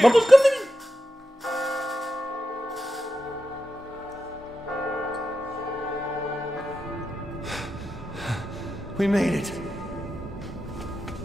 here. Vamos, Catherine. We made it.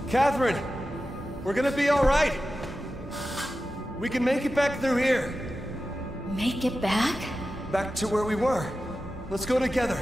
Catherine, we're gonna be all right. We can make it back through here. Make it back? Back to where we were. Let's go together.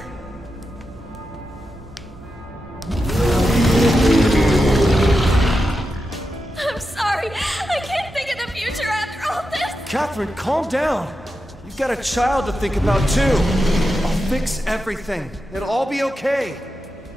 Catherine, calm down. You've got a child to think about too. I'll fix everything. It'll all be okay.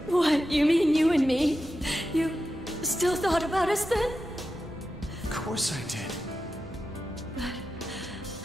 What? You mean you and me? You still thought about us then? Of course I did. But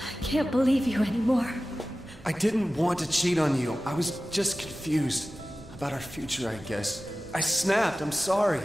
I can't believe you anymore. I didn't want to cheat on you. I was just confused about our future, I guess. I snapped. I'm sorry.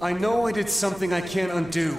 I know I did something I can't undo.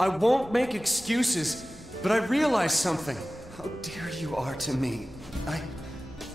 I won't make excuses, but I realized something. How dear you are to me. I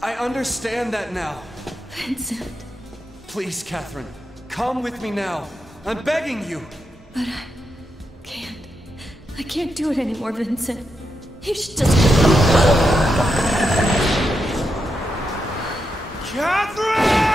I understand that now. Vincent. Please, Catherine, come with me now. I'm begging you. But I can't. I can't do it anymore, Vincent. You should just. Catherine!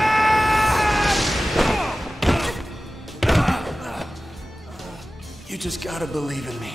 You just gotta believe in me.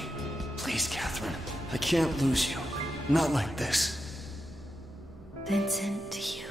I can't lose you. Not like this. Vincent, you.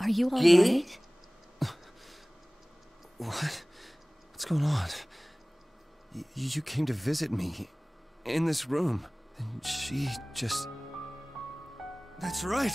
Are you all right? What? What's going on? Y- you came to visit me in this room, and she just. That's right.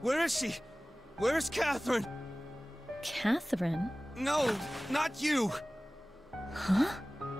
Where is she? Where's Catherine? Catherine? No, not you. Huh?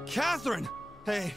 Catherine! Hey.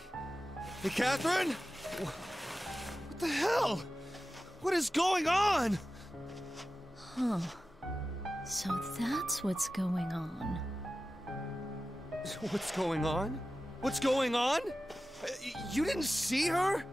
Hey, Catherine? What the hell? What is going on? Huh. So that's what's going on. What's going on? What's going on? Uh, You didn't see her?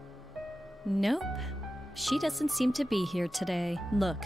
Nope. She doesn't seem to be here today. Look,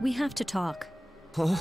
we have to talk. Huh?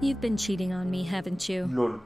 You've been cheating on me, haven't you? LOL.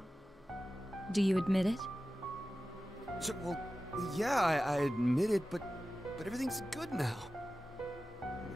Do you admit it? So, well, yeah, I, I admit it, but but everything's good now.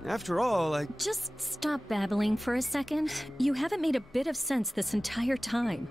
After all, I Just stop babbling for a second. You haven't made a bit of sense this entire time.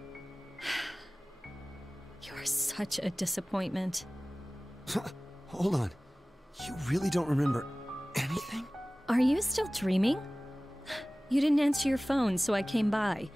You're such a disappointment. hold on. You really don't remember anything? Are you still dreaming? You didn't answer your phone, so I came by.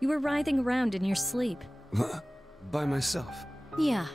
You were writhing around in your sleep. By myself. Yeah.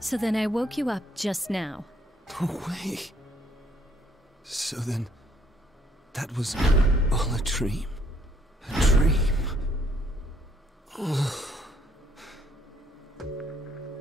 So then I woke you up just now. No way. So then, that was all a dream. A dream.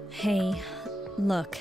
Hey, look.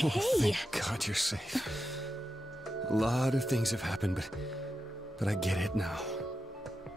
Oh, hey! thank God you're safe. A lot of things have happened, but but I get it now.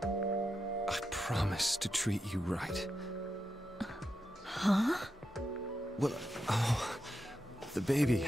I promise to treat you right. Huh? Well, oh, the baby.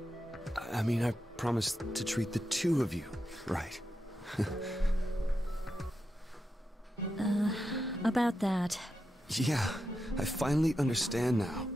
I mean, I promised to treat the two of you right. Uh, about that. Yeah, I finally understand now.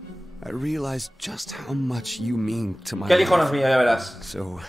I realize just how much you mean to my ¿Qué dijo life. mío? Ya verás. So, what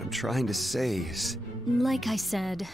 I'm trying to say is, Like I said,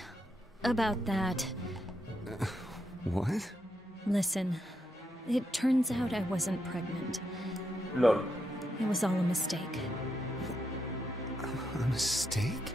about that. what? Listen, it turns out I wasn't pregnant. LOL. It was all a mistake. A mistake?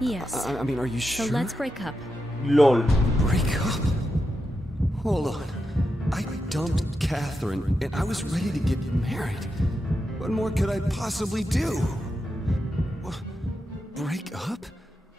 Yes. I, I mean, are you sure? So sure? let's break up. LOL. break up. Hold on. I dumped Catherine, and I was ready to get married. What more could I possibly do? Wha- Break up?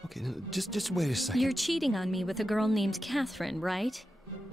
Okay, just just wait a second. You're cheating on me with a girl named Catherine, right?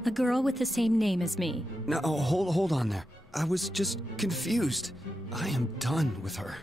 A girl with the same name as me. No, oh, hold hold on there. I was just confused. I am done with her.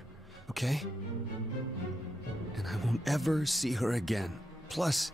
Okay? And I won't ever see her again. Plus,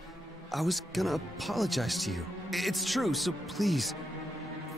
I was gonna apologize to you. It's true, so please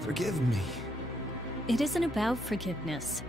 forgive me. It isn't about forgiveness.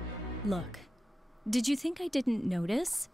Look, did you think I didn't notice?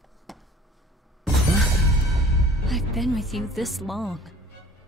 I've been with you this long.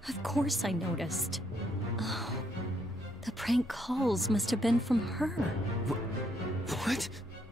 Of course I noticed. The prank calls must have been from her. What?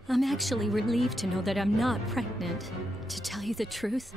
I'm actually relieved to know that I'm not pregnant. To tell you the truth,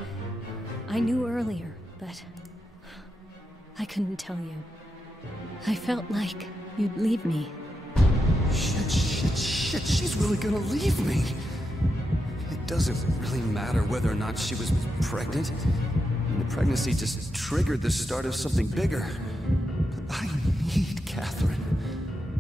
I knew earlier, but I couldn't tell you. I felt like you'd leave me. Shit, shit, shit. She's really gonna leave me. It doesn't really matter whether or not she was pregnant. The pregnancy just triggered the start of something bigger. But I need Catherine.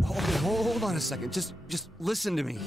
Hold, hold on a second. Just, just listen to me.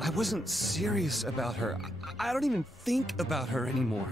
I wasn't serious about her. I, I don't even think about her anymore.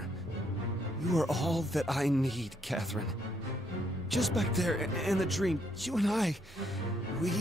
You are all that I need, Catherine. Just back there in- in the dream, you and I, we.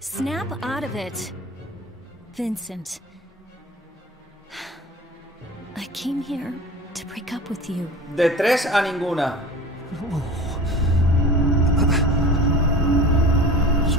Snap out of it. Vincent. I came here to break up with you. De tres a ninguna.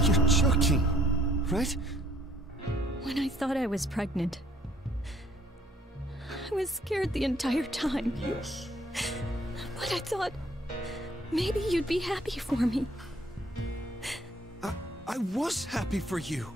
You're joking, right? When I thought I was pregnant, I was scared the entire time. Dios. But I thought maybe you'd be happy for me. I, I was happy for you.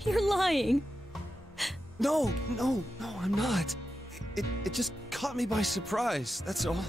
You're lying. No, no, no, I'm not. It, it just caught me by surprise, that's all.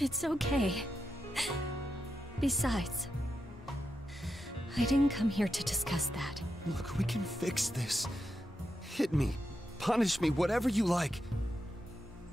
It's okay. Besides, I didn't come here to discuss that. Look, we can fix this. Hit me, punish me, whatever you like.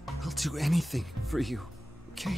I'll do anything for you, okay?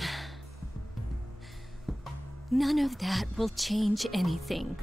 None of that will change anything.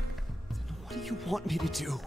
Then What do you want me to do?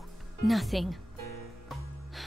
Nothing.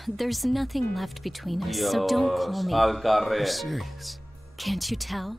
There's nothing left between us, Dios. so don't call me. Al carrer. You're serious? Can't you tell?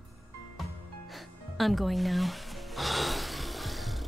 I'm going now.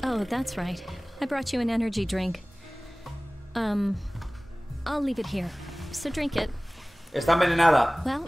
Oh, that's right. I brought you an energy drink. Um, I'll leave it here. So drink it. Está envenenada. Well,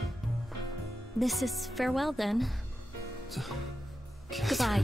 this is farewell then. Goodbye.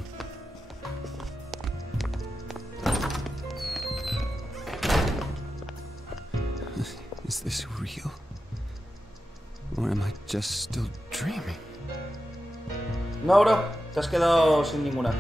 Is this real? Or am I just still dreaming? No, bro. Te has quedado sin ninguna.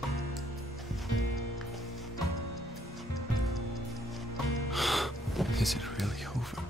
Is it really over?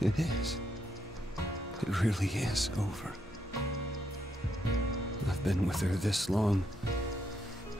It is. It really is over. I've been with her this long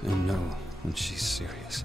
and know when she's serious.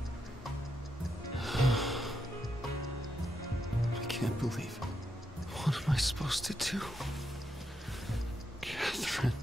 Can't believe it. What am I supposed to do? Catherine.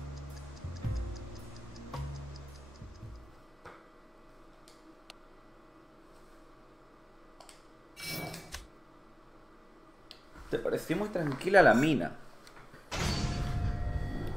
Te pareció muy tranquila la mina.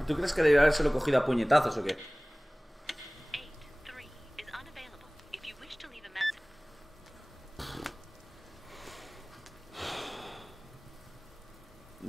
¿Tú crees que debería habérselo cogido a puñetazos o qué?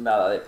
Nada de.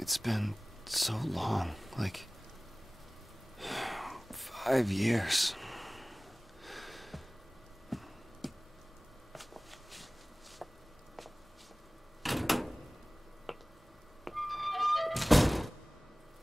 It's been so long, like five years.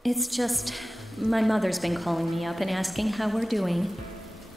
It's just my mother's been calling me up and asking how we're doing.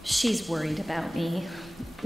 She's worried about me.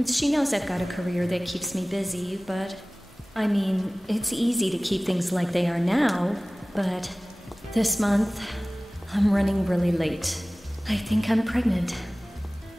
She knows I've got a career that keeps me busy, but I mean, it's easy to keep things like they are now, but this month I'm running really late. I think I'm pregnant.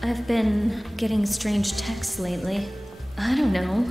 I've been getting strange texts lately. I don't know.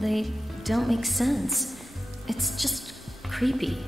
They don't make sense. It's just creepy.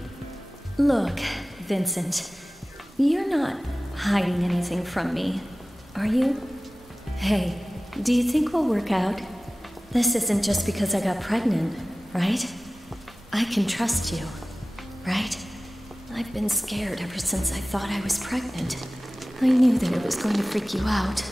Look, Vincent, you're not hiding anything from me, are you? Hey, do you think we'll work out? This isn't just because I got pregnant, right? I can trust you, right? I've been scared ever since I thought I was pregnant. I knew that it was going to freak you out.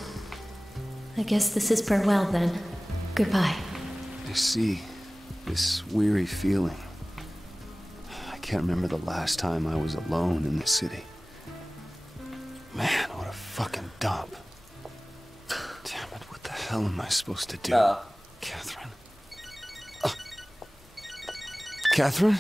I guess this is farewell then. Goodbye. I see this weary feeling. I can't remember the last time I was alone in the city. Man, what a fucking dump. Damn it, what the hell am I supposed to do? Nada. Catherine. Ah. Catherine?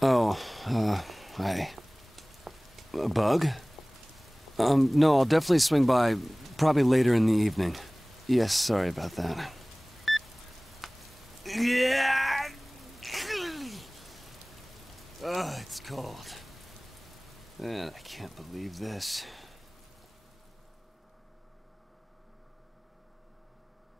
Oh, uh, hi. A bug? Um, no, I'll definitely swing by probably later in the evening. Yes, sorry about that. Yeah. Oh, it's cold. Man, I can't believe this.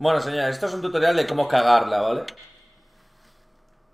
Bueno, señores, esto es un tutorial de cómo cagarla, ¿vale?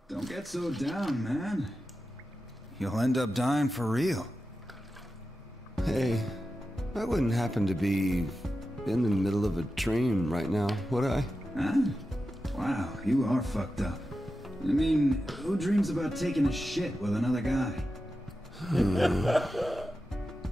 Don't get so down, man. You'll end up dying for real. Hey, I wouldn't happen to be in the middle of a dream right now, would I? Huh? Wow, you are fucked up. I mean, who dreams about taking a shit with another guy?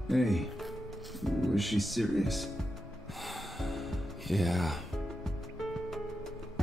hey, was she serious? Yeah.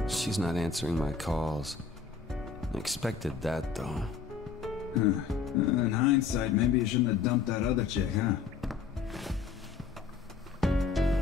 She's not answering my calls. I expected that, though. Huh. Uh, in hindsight, maybe you shouldn't have dumped that other chick, huh?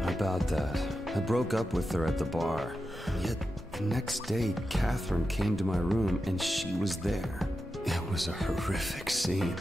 About that. I broke up with her at the bar. Yet, the next day, Catherine came to my room and she was there. It was a horrific scene.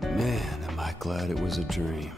Man, am I glad it was a dream.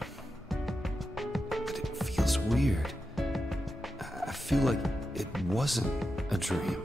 But it feels weird. I- I feel like it wasn't a dream.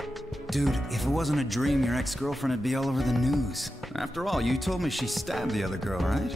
Dude, if it wasn't a dream, your ex-girlfriend would be all over the news. After all, you told me she stabbed the other girl, right?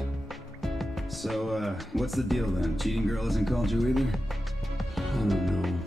So, uh, what's the deal then? Cheating girl hasn't called you either? I don't know.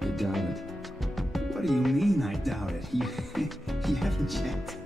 I doubt it. What do you mean, I doubt it? You, you haven't checked.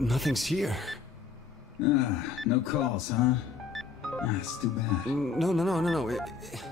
Nothing's here. Ah, no calls, huh? Ah, it's too bad. No, no, no, no, no. It,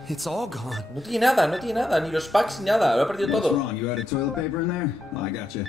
it's all gone. No tiene nada, no tiene nada, ni los packs ni nada, lo he perdido What's todo. wrong? You had a toilet paper in there? Well, I got you.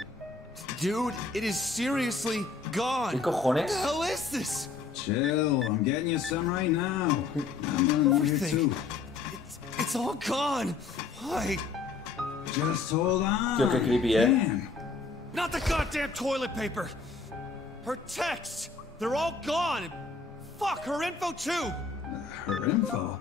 Dude, it is seriously gone. ¿Qué cojones? the hell is this? Chill, I'm getting you some right now. I'm running one here too. It's, it's all gone. Why? Just hold on. Tío, qué creepy, eh. Man, Not the goddamn toilet paper. Her texts, they're all gone. Fuck, her info too. her info.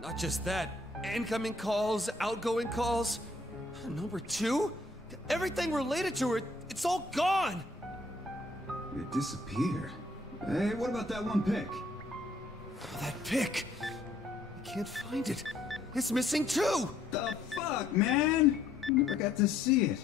Not just that, incoming calls, outgoing calls. Number two, everything related to her, it's all gone. It disappeared. Hey, what about that one pic? That pic, I can't find it. It's missing too. The fuck, man? I never got to see it.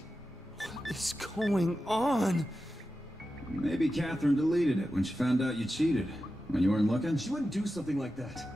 What is going on? Maybe Catherine deleted it when she found out you cheated. When you weren't looking? She wouldn't do something like that.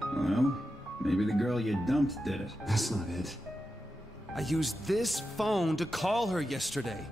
Well, maybe the girl you dumped did it. That's not it. I used this phone to call her yesterday.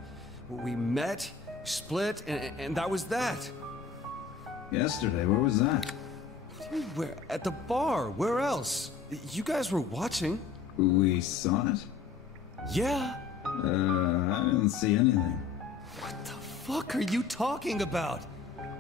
We met, split, and, and that was that. Yesterday, where was that? Where? At the bar. Where else? You guys were watching. We saw it? Yeah. Uh, I didn't see anything. What the fuck are you talking about?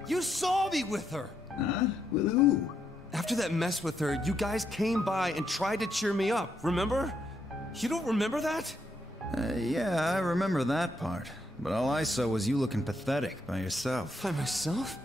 You saw me with her. Huh? With who? After that mess with her, you guys came by and tried to cheer me up, remember? You don't remember that? Uh, yeah, I remember that part. But all I saw was you looking pathetic by yourself. By myself?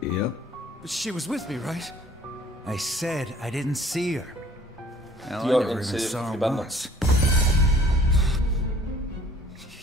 Yep. But she was with me, right? I said I didn't see her. Hell, Tío, I never en even serio, saw her flipando. once.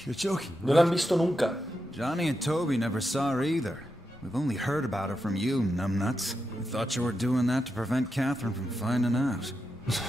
You're joking. No la han visto nunca. Jonny and Toby never saw her either. We've only heard about her from you, numbnuts. We thought you were doing that to prevent Catherine from finding out.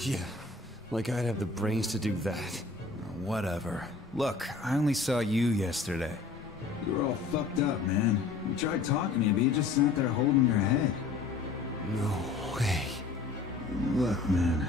Yeah. Like I'd have the brains to do that. Whatever. Look, I only saw you yesterday. You were all fucked up, man. We tried talking to you, but you just sat there holding your head. No way. Look, man.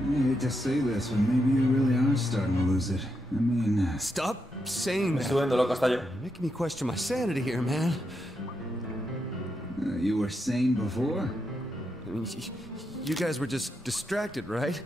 I hate to say this, but maybe you really are starting to lose it. I mean, uh, Stop saying Me that. estoy volviendo loco hasta yo. You're making me question my sanity here, man. uh, you were sane before? I mean, you guys were just distracted, right?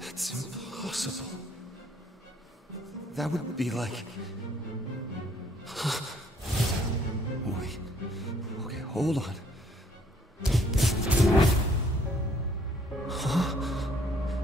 That's impossible. That would be like. Wait. Okay, hold on.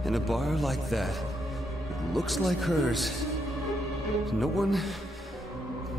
In a bar like that, it looks like hers. No one.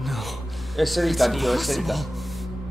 No. Es Erika, tío, es Erika.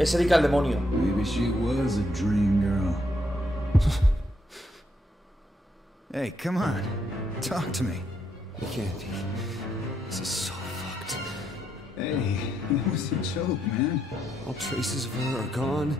Es Erika el demonio. Maybe she was a dream girl. hey, come on. Talk to me. You can't. This is so fucked. Hey, it was a joke, man. All traces of her are gone.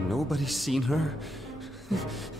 Nobody's seen her.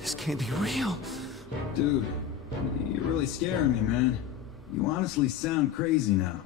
This can't be real. Dude, you're really scaring me, man. You honestly sound crazy now.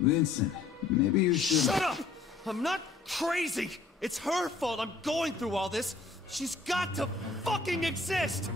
Vincent, maybe you should... Shut up! I'm not crazy! It's her fault I'm going through all this! She's got to fucking exist!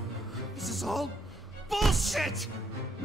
This is all bullshit!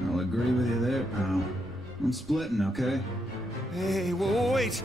I'll agree with you there, pal. I'm splitting, okay? Hey, wait, wait!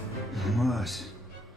What?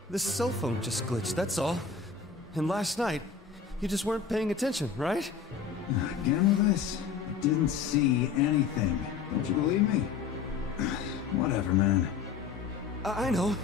This cell phone just glitched, that's all. And last night, you just weren't paying attention, right? Again with this? I didn't see anything. Don't you believe me? Whatever, man. I, I know.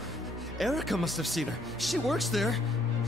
Erica must have seen her. She works there.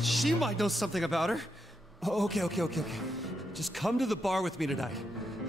She might know something about her. Oh, okay, okay, okay, okay. Just come to the bar with me tonight.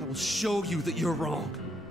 I will show you that you're wrong.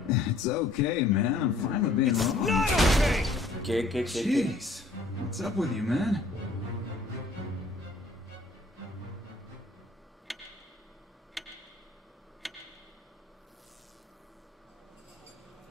It's okay, man. I'm fine with being wrong. Not okay! ¿Qué, qué, qué, qué? Jeez. What's up with you, man?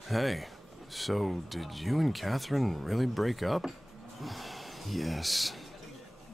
Hey, so did you and Catherine really break up? Yes.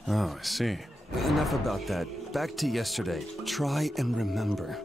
Oh, I see. Enough about that. Back to yesterday. Try and remember.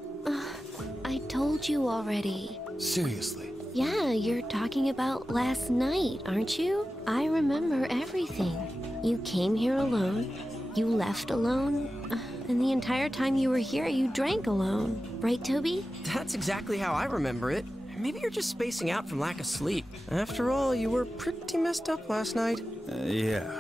I told you already. Seriously. Yeah, you're talking about last night, aren't you? I remember everything. You came here alone, you left alone, uh, and the entire time you were here, you drank alone. Right, Toby? That's exactly how I remember it. Maybe you're just spacing out from lack of sleep. After all, you were pretty messed up last night. Uh, yeah.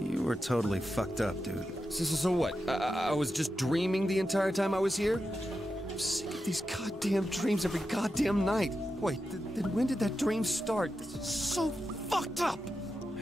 You were totally fucked up, dude. So, so, so what? I, I I was just dreaming the entire time I was here? I'm sick of these goddamn dreams every goddamn night. Wait, th- then when did that dream start? This is so fucked up!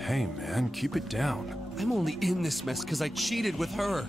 Hey, man, keep it down. I'm only in this mess because I cheated with her.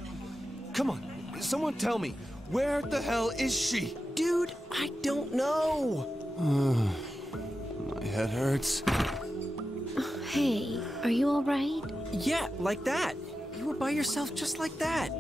Come on, someone tell me, where the hell is she? Dude, I don't know. My head hurts. Hey, are you alright? Yeah, like that. You were by yourself just like that.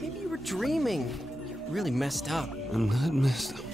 Maybe you were dreaming. You're really messed up. I'm not messed up.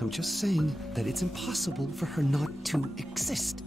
I'm just saying that it's impossible for her not to exist.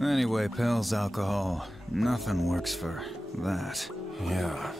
Anyway, pills, alcohol. Nothing works for that. Yeah, I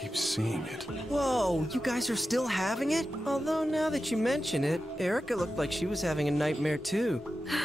keep seeing it. Whoa, you guys are still having it? Although now that you mention it, Erica looked like she was having a nightmare too.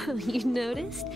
you noticed?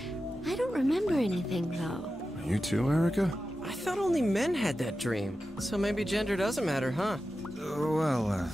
I don't remember anything, though. You too, Erica? I thought only men had that dream. So maybe gender doesn't matter, huh? Uh, well, uh,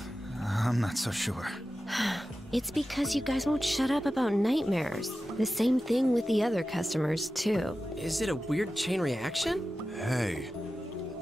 I'm not so sure. It's because you guys won't shut up about nightmares. The same thing with the other customers, too. Is it a weird chain reaction? Hey,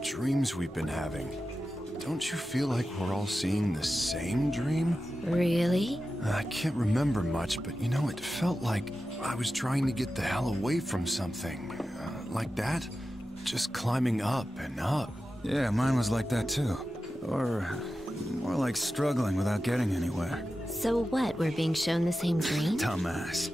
dreams we've been having. Don't you feel like we're all seeing the same dream? Really? I can't remember much, but you know, it felt like I was trying to get the hell away from something. Uh, like that. Just climbing up and up. Yeah, mine was like that too. Or more like struggling without getting anywhere. So what, we're being shown the same dream? Dumbass.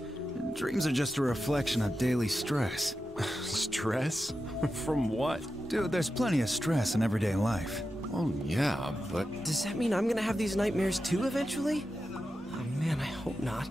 Dreams are just a reflection of daily stress. Stress? From what? Dude, there's plenty of stress in everyday life. Well, yeah, but Does that mean I'm gonna have these nightmares too eventually? Oh man, I hope not.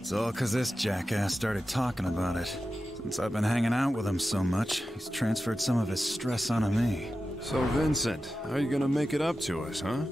It's all because this jackass started talking about it. Since I've been hanging out with him so much, he's transferred some of his stress onto me. So, Vincent, how are you gonna make it up to us, huh?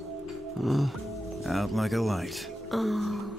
Out like a light. Oh,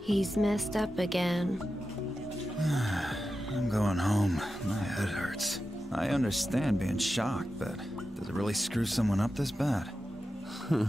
he's messed up again. I'm going home. My head hurts. I understand being shocked, but does it really screw someone up this bad?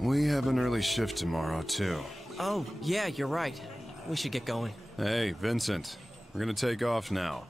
We have an early shift tomorrow, too. Oh, yeah, you're right. We should get going. Hey, Vincent. We're gonna take off now.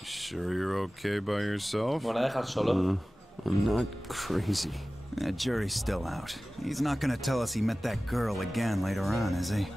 You sure you're okay by yourself? Me van a dejar solo. Mm, I'm not crazy. That jury's still out. He's not gonna tell us he met that girl again later on, is he?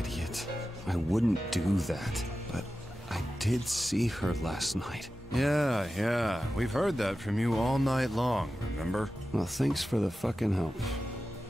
Idiot. I wouldn't do that. But I did see her last night. Yeah, yeah. We've heard that from you all night long, remember? Well, thanks for the fucking help.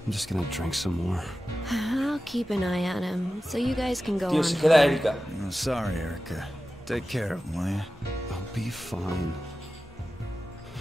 I'm just gonna drink some more. I'll keep an eye on him, so you guys can go Tío, on. se queda home. Erica. Oh, sorry, Erica. Take care of him, will ya? I'll be fine.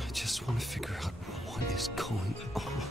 I just want to figure out what is going on.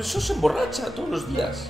Pero eso se emborracha todos los días.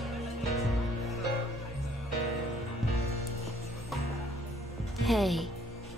Hey,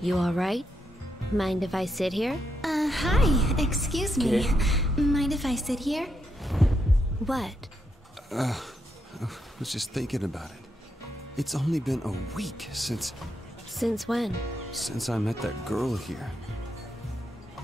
you alright? Mind if I sit here? Uh, hi. Excuse me. Mind if I sit here? What? Uh, I was just thinking about it. It's only been a week since Since when? since I met that girl here.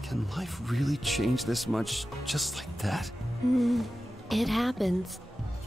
Can life really change this much just like that? It happens.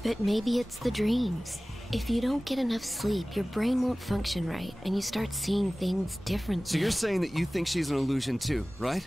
But maybe it's the dreams. If you don't get enough sleep, your brain won't function right, and you start seeing things differently. So you're saying that you think she's an illusion too, right?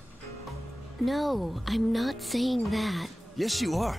No, I'm not saying that. Yes, you are.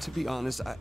To be honest, I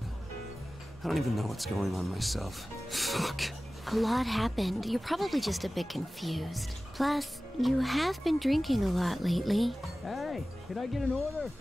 I don't even know what's going on myself. Fuck. A lot happened. You're probably just a bit confused. Plus, you have been drinking a lot lately. Hey, can I get an order?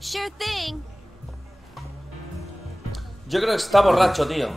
Sure thing. Yo creo que está borracho, tío.